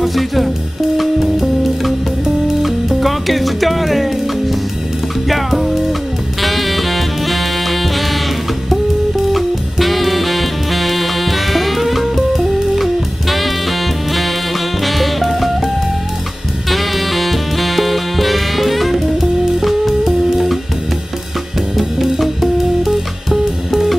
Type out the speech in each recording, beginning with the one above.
gaan we zitten. Kan ik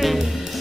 vez.